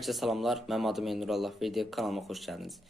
Herkese salamlar. Mənim adım Elnur Allah Video kanalıma hoş geldiniz.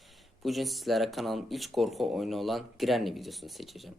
Bugün sizlere kanalım ilk korku oyunu olan Granny videosunu seçeceğim.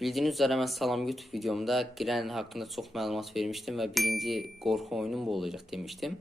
Bildiğiniz üzere ben Salam YouTube videomda Granny hakkında çok məlumat vermiştim ve birinci korku oyunum bu olacak demiştim.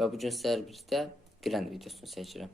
Ve bugün sizlerle birlikte Granny videosunu seçeceğim.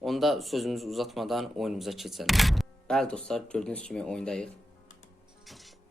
Onda sözümüzü uzatmadan oyunumuza keçelim. Bəli dostlar, gördüğünüz kimi oyundayıq.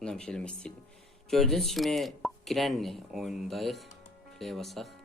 Bundan bir şey demək istəyirdim. Gördüğünüz kimi Granny oyunundayıq. Play'e basaq.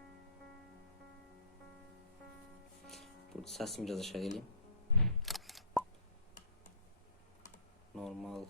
Burada sesimi biraz aşağı geleyim. Normal.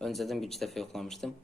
Önceden bir iki defa yoklamıştım.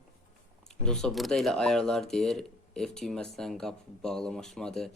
Dostlar burada ile ayarlar deyir. Ev düyməsindən qapı bağlamaşmadır.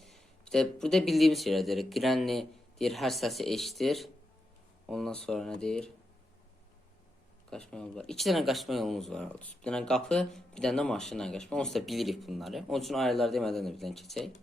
Bir de burada bildiğimiz şeyler deyir. Granny deyir hər səsi eşitir. Ondan sonra nə deyir? Qaçma yolu var. İki dənə qaçma yolumuz var. Bir dənə qapı, bir dənə də maşınla qaçma. Onsuz da bilirik bunları. Onun üçün ayarlar demədən də birdən keçək.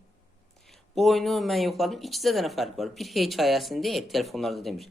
Bu oyunu mən yoxladım. İkisi dənə fərq var. Bir hekayəsini deyir, telefonlarda demir.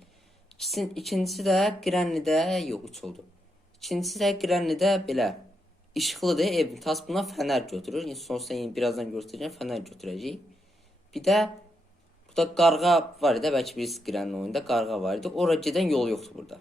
İkisin, ikincisi də Granny-də yox, üç oldu. İkincisi də Granny-də belə işıqlıdır. Ev tas buna fənər götürür. Yəni sonsuza yəni birazdan göstərəcəm, fənər götürəcək. Bir də burada qarğa var idi. Bəlkə birisi Granny oyunda qarğa var idi. Ora gedən yol yoxdur burada.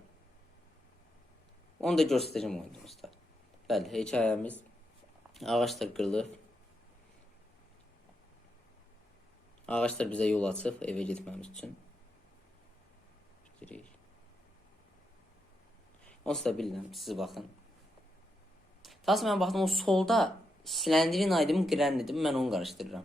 Onu da göstərəcəm oyunumuzda. Bəli, hekayəmiz ağaclar qırılıb. Ağaçlar bizə yol açıb evə getməmiz üçün. Gidirik. Onsuz da bilirəm, siz baxın. Daha mən baxdım o solda Slenderin aydımı Granny'dir, mən onu qarışdırıram.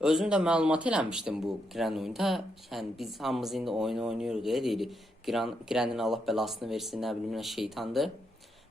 Özüm də məlumat eləmişdim bu Granny oyunda. Yəni biz hamımız indi oyunu oynayırıq deyə deyirik. Gran Granny'nin Allah bəlasını versin, nə bilim, nə şeytandır.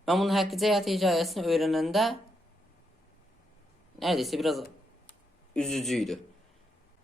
Mən bunun həqiqi həyat hekayəsini öyrənəndə neredeyse biraz üzücüydü.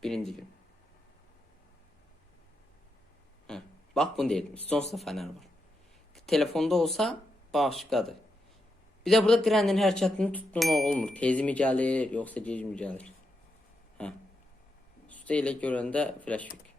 Birinci gün. Hə, bax bunu deyirdim. Sonsuza fənər var. Telefonda olsa başqadır. Bir də burada Granny'nin hərəkətini tutmaq olmur. Tezmi gəlir, yoxsa gecmi gəlir? Hə. Üstə ilə görəndə flashback.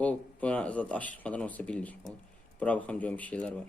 O buna zat aşırtmadan olsa bilir. O, bura baxam görüm bir şeyler var.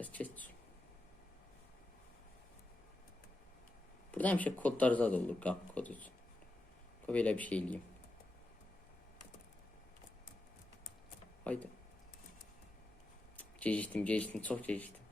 Bəs keç. Burada həmişə kodlar zad olur qapı kodu. Qoy belə bir şey eləyim. Haydi. Gecikdim, gecikdim, çox gecikdim.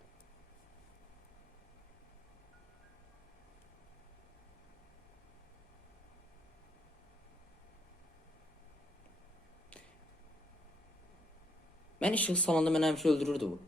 Mən işıq salonda mən həmişə öldürürdü bu.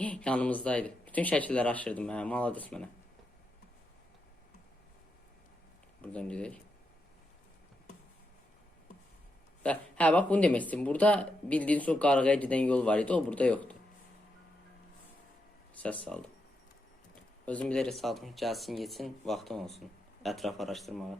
Yanımızdaydı. Bütün şəkilləri aşırdım hə, malades mənə. Buradan. Və, hə, bax bunu istəyirəm. Burada bildiyiniz o qarğaya gedən yol var idi, o burada yoxdur. Səs saldım. Özüm bilərək saldım, gəlsin, geçsin, vaxtım olsun. Ətraf araşdırmağa.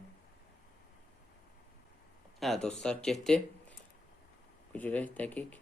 Hə, dostlar, getdi. Görək, dəqiq.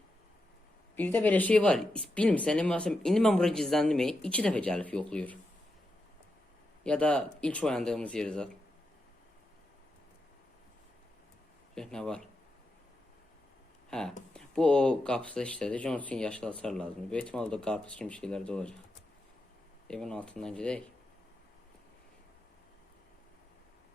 Bir də belə şey var. Bilmirsən, məsələn, indi mən bura gizləndim, e, iki dəfə gəlib yoxlayır. Ya da ilk oyandığımız yeri zat. Görək nə var. Hə, bu o qapısı işlədir. Onun üçün yaşıl açar lazımdır. Böyük ehtimalle qarpız kimi şeylər də olacaq. Evin altından gedək.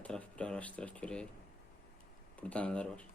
Ətraf bir araşdıraq görək. Burada nələr var?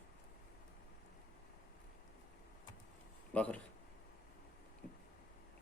Baxırıq.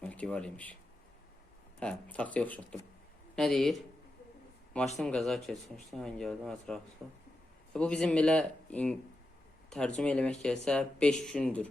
Məhki var imiş. Taxtaya oxşatdım. Nə deyir? Maşınım qəza keçmişdi, mən gəldim ətrafı. E, bu bizim belə tərcümə eləmək gəlsə 5 gündür.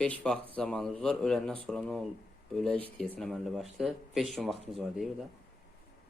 5 vaxt zamanımız var. Öləndən sonra nə ol öləcək deyəsən əməlli başlı. 5 gün vaxtımız var deyir də.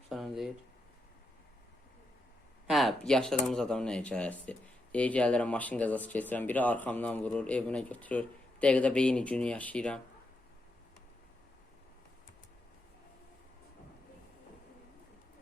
Sonra deyir? Hə, yaşadığımız adamın nə hekayəsidir. Deyir gəlirəm maşın qəzası keçirəm, biri arxamdan vurur, evinə götürür. Dəqiqədə bir eyni günü yaşayıram.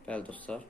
Bəli dostlar.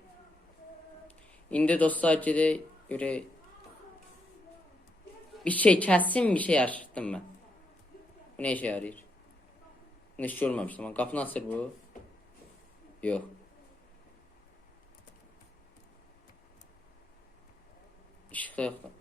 İndi dostlar gedək görək. Bir şey kəssin, bir şey yaşatdım mən. Bu nə işə yarayır? Bunu heç görməmişdim. Amma Qapını açır bu. Yox. İşıq da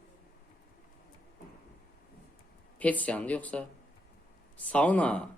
Pets yandı yoxsa sauna.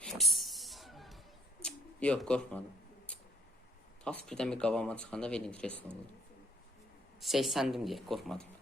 Pis. Yox, qorxmadım. Tas birdən bir qabağıma çıxanda belə interesant oldu. 80-dim deyə qorxmadım.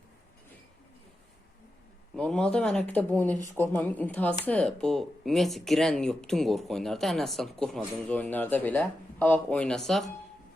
Normalda mən həqiqətən bu oyuna heç qorxmam. İntihası bu ümumiyyətlə girən yox bütün oyunlarda ən əsas qorxmadığımız oyunlarda belə ha vaxt oynasaq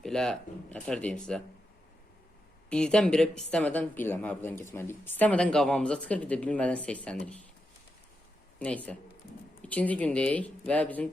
belə nətər deyim sizə. Birdən-birə istəmədən bilirəm ha buradan getməliyik. İstəmədən qabağımıza çıxır, bir də bilmədən 80-lik. Neysə. İkinci gündəyik və bizim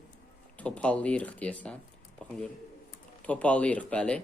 topallayırıq deyəsən. Baxın görün. Topallayırıq bəli.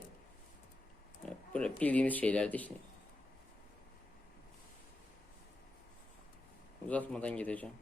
Bura bildiyimiz şeylərdir şimdi. Uzatmadan gideceğim.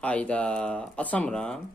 Hayda. Asamıram.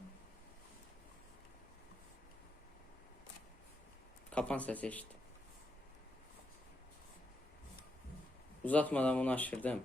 Kapan sesi eşittim. Uzatmadan bunu aşırdım.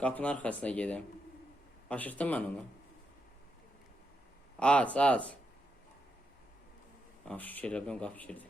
Qapının arxasına gedim. Aşırtdım mən onu. Az, az. Ah, şeylə biləm qapı girdi.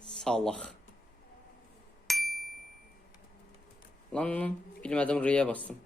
Salaq. Lan lan bilmədim rıya bastım.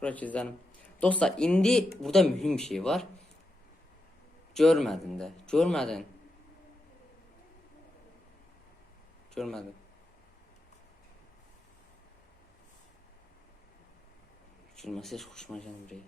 Bura gizlənim. Dostlar indi burada mühüm bir şey var. Görmədin də. Görmədin. Görmədin. Gülməsə heç xoşuma gəlmir.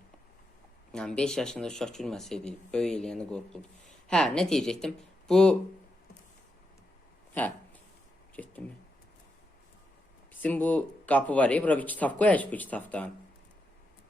Yəni 5 yaşında uşaq gülməsəydi, böyük eləyəndə qorxuldu. Hə, nə deyəcəkdim? Bu Hə. Getdimi? Bizim bu qapı var ya, bura bir kitab qoyacaq bu kitabdan.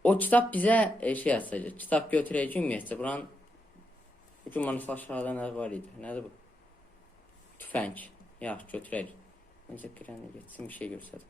O kitab bizə e, şey yazacaq. Kitab götürəcək ümumiyyətlə buranın bu gün mənə aşağıda nə var idi? Nədir bu? Tüfəng. Yaxşı, götürərik. Məncə qirənə getsin bir şey görsədim.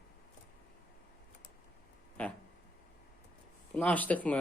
Hə. Bunu açdıq mı?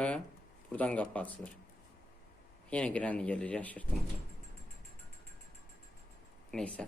Buradan qapı açılır. Yenə qirənə gəlir, yaşırtdım bunu. Neysə.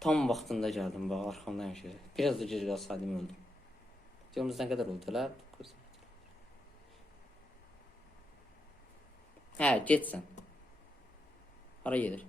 Tam vaxtında gəldim, bax arxamdan yaşayır. Biraz da gec qalsaydım öldüm. Videomuz nə qədər oldu? 9 Hə, getsən. Hara gedir?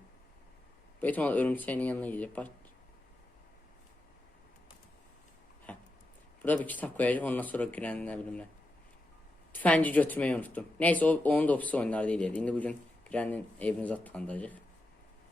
Bu ehtimal örümçəyin yanına gedir. Bax. Burada bir kitab qoyacağım, ondan sonra nə. Tüfəngi götürməyi unutdum. Nəysə, o, onun da ofisi oyunlarda edirdi. İndi bugün girənin evini zat tanıdacaq.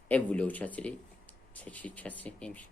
Ev vlogu çəkirik. Çəkik, kəsirik, neymiş.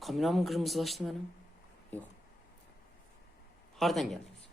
Kameramın qırmızılaşdı mənim. Yox. Hardan gəldiniz?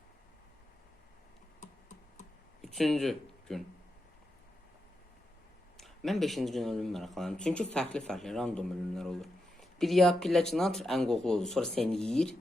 Üçüncü gün. Mən 5-ci gün ölüm maraqlanıram. Çünki fərqli-fərqli random ölümlər olur. Bir ya pilləcini atır, ən qoğlu olur, sonra səni yeyir.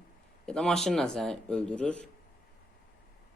Ya da maşınla səni öldürür.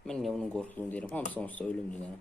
Mən niyə bunun qorxuluğunu deyirəm? Hamısı onsuz ölümdür. də.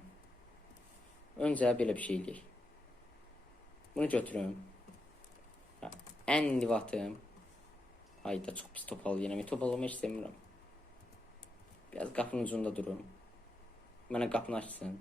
Öncə belə bir şey deyək. Bunu götürüm. Ən divatım. Hayda çox pis topalayıram. Topalamayı istəmirəm. Biraz qapının ucunda durum. Mənə qapını açsın.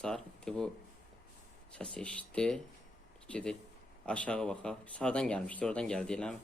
Dostlar, indi bu səsi eşitdi. Gedək aşağı baxaq. Biz hardan gəlmişdi? Oradan gəldi eləmi?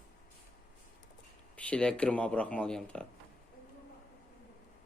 Bir şeylər qırma buraxmalıyam da.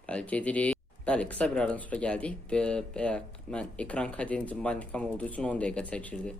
Bəli, gedirik. Bəli, qısa bir aradan sonra gəldik. Bayaq mən ekran kadencim bandikam olduğu üçün 10 dəqiqə çəkirdi.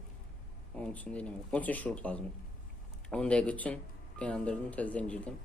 Onun üçün də eləmədim. Bunun üçün şurup lazımdır. 10 dəqiqə üçün dayandırdım, təzədən girdim.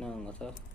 Nə anlataq?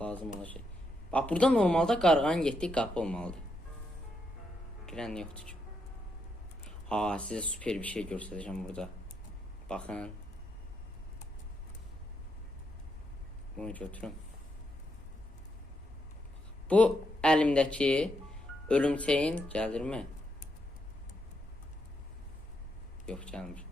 Lazım olan şey. Bax, burada normalda qarğanın getdiyi qapı olmalıdır. Girən yoxdur ki. Ha, sizə süper bir şey göstərəcəm burada. Baxın. Bunu götürün. Bu əlimdəki örümçəyin gəlirmi? Yox, gəlmir.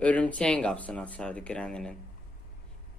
Örümçəyin qapısını açardı Granny'nin.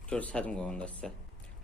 Görsədim qoyunda sizə.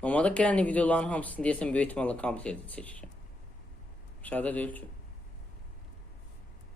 Normalda Granny videoların hamısını deyəsən böyük ehtimalla kompüterdə çəkirəm. Aşağıda deyil ki.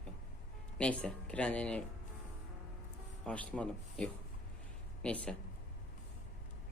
Yox. Neysə, Granny'ni açmadım. Yox. Neysə.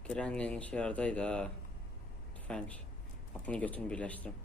Granny'nin şey haradaydı ha. Tüfəng. Bunu götürün birləşdirin.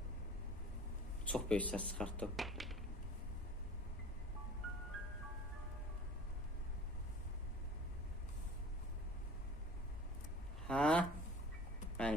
Çox böyük səs çıxartdı.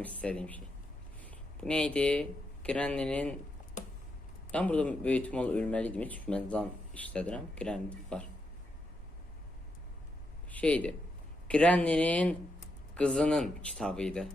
istədiyim şey. Bu nə idi? Grenlinin Mən burada böyük ehtimal ölməliydim, çünki mən can işlədirəm. Grenlin var. Şeydir. Grenlinin qızının kitabı idi.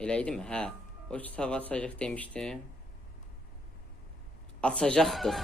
Elə idimi? Hə. O kitabı açacaq demişdim. Açacaqdıq.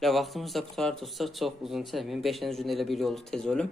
Elə vaxtımız da qutardı dostlar. Çox uzun çəkməyim. 5-ci gün elə bir yolu tez ölüm.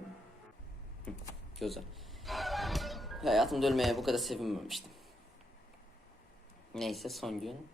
Gözəl. Hayatımda ölmeye bu kadar sevinmemiştim. Neyse son gün.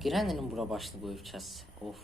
Girenlerin bura başını koyacağız. Of.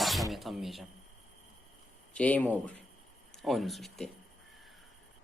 Akşam yatamayacağım. Game over. Oyunumuz bitti.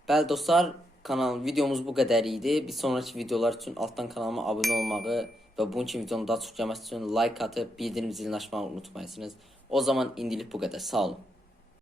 Bəli dostlar, kanal videomuz bu qədər idi. Bir sonraki videolar üçün altdan kanalıma abunə olmağı və bunun kimi videonun daha çox gəlməsi üçün like atıb bildirim zilini açmağı unutmayasınız. O zaman indilik bu qədər. Sağ olun.